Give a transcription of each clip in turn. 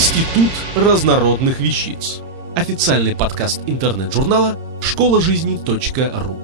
Институт разнородных вещиц. Официальный подкаст интернет-журнала школа жизни.ру.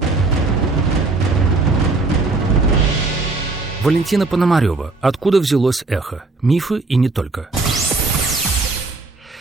Валентина Пономарева. Откуда взялось эхо? Мифы и не только.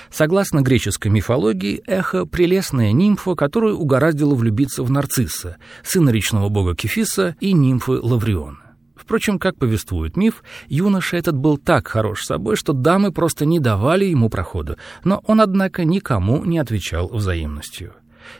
Согласно греческой мифологии, эхо — прелестная нимфа, которую угораздило влюбиться в нарцисса, сына речного бога Кефиса и нимфы Лавриона. Впрочем, как повествует миф, юноша этот был так хорош собой, что дамы просто не давали ему прохода, но он, однако, никому не отвечал взаимностью.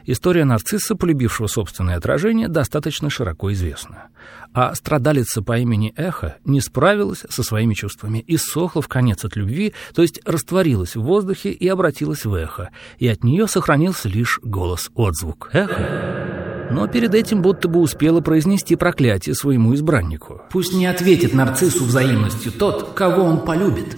История нарцисса, полюбившего собственное отражение, достаточно широко известна. А страдалица по имени Эхо не справилась со своими чувствами и сохла в конец от любви, то есть растворилась в воздухе и обратилась в эхо, и от нее сохранился лишь голос-отзвук. Эхо но перед этим будто бы успела произнести проклятие своему избраннику. «Пусть не ответит нарциссу взаимностью тот, кого он полюбит».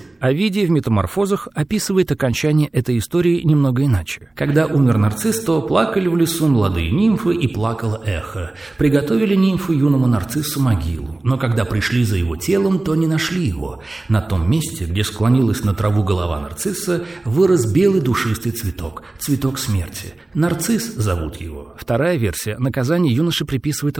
Овидий в «Метаморфозах» описывает окончание этой истории немного иначе. Когда умер нарцисс, то плакали в лесу молодые нимфы и плакало эхо. Приготовили нимфы юному нарциссу могилу, но когда пришли за его телом, то не нашли его. На том месте, где склонилась на траву голова нарцисса, вырос белый душистый цветок, цветок смерти. Нарцисс зовут его. Вторая версия – наказание юноши приписывает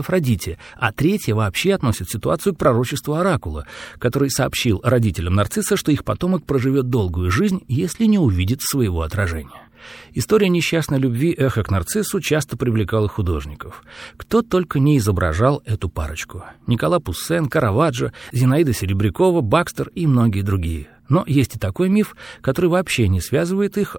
Афродите, а третья вообще относит ситуацию к пророчеству Оракула, который сообщил родителям нарцисса, что их потомок проживет долгую жизнь, если не увидит своего отражения. История несчастной любви эхо к нарциссу часто привлекала художников. Кто только не изображал эту парочку. Никола Пуссен, Караваджо, Зинаида Серебрякова, Бакстер и многие другие. Но есть и такой миф, который вообще не связывает их,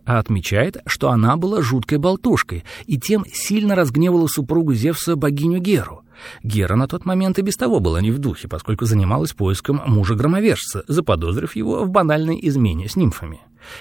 а отмечает, что она была жуткой болтушкой и тем сильно разгневала супругу Зевса богиню Геру. Гера на тот момент и без того была не в духе, поскольку занималась поиском мужа-громовержца, заподозрив его в банальной измене с нимфами.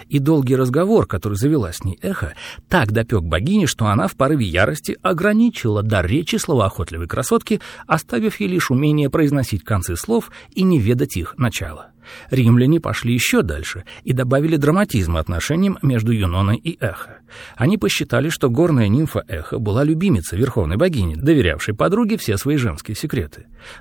И долгий разговор, который завела с ней эхо, так допек богине, что она в порыве ярости ограничила дар речи словоохотливой красотки, оставив ей лишь умение произносить концы слов и не ведать их начала. Римляне пошли еще дальше и добавили драматизма отношениям между Юноной и Эхо. Они посчитали, что горная нимфа Эхо была любимицей верховной богини, доверявшей подруге все свои женские секреты.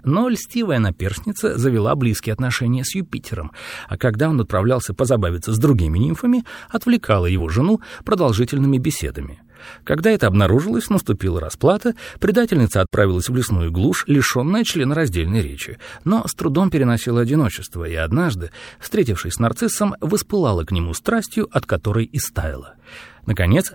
Но льстивая наперстница завела близкие отношения с Юпитером, а когда он отправлялся позабавиться с другими нимфами, отвлекала его жену продолжительными беседами. Когда это обнаружилось, наступила расплата, предательница отправилась в лесную глушь, лишенная членораздельной речи, но с трудом переносила одиночество, и однажды, встретившись с нарциссом, воспылала к нему страстью, от которой и стаяла. Наконец,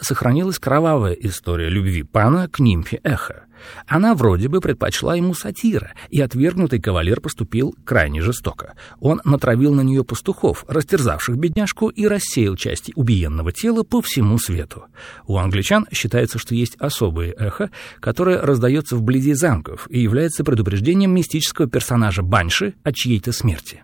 сохранилась кровавая история любви пана к нимфе Эхо. Она вроде бы предпочла ему сатира, и отвергнутый кавалер поступил крайне жестоко. Он натравил на нее пастухов, растерзавших бедняжку, и рассеял части убиенного тела по всему свету. У англичан считается, что есть особое эхо, которое раздается вблизи замков и является предупреждением мистического персонажа Банши о чьей-то смерти.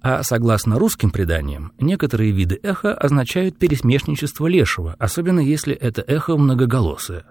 А согласно русским преданиям, некоторые виды эха означают пересмешничество лешего, особенно если это эхо многоголосое.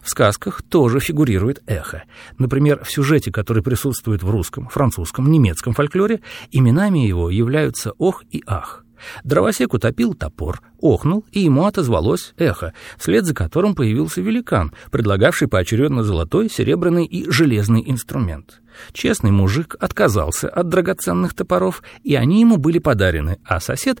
В сказках тоже фигурирует эхо. Например, в сюжете, который присутствует в русском, французском, немецком фольклоре, именами его являются ох и ах. Дровосек утопил топор, охнул, и ему отозвалось эхо, вслед за которым появился великан, предлагавший поочередно золотой, серебряный и железный инструмент. Честный мужик отказался от драгоценных топоров, и они ему были подарены, а сосед,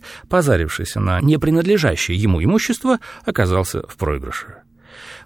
позарившийся на непринадлежащее ему имущество, оказался в проигрыше.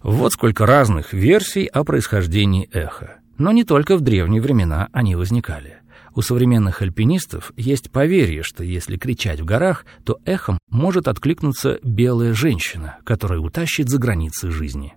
Вот сколько разных версий о происхождении эха. Но не только в древние времена они возникали. У современных альпинистов есть поверье, что если кричать в горах, то эхом может откликнуться белая женщина, которая утащит за границы жизни.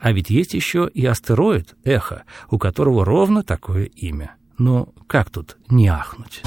А ведь есть еще и астероид Эхо, у которого ровно такое имя. Ну, как тут не ахнуть?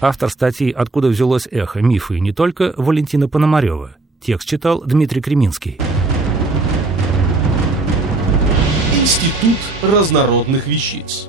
Автор статьи «Откуда взялось эхо. Мифы» и не только Валентина Пономарева. Текст читал Дмитрий Креминский. Институт разнородных вещиц.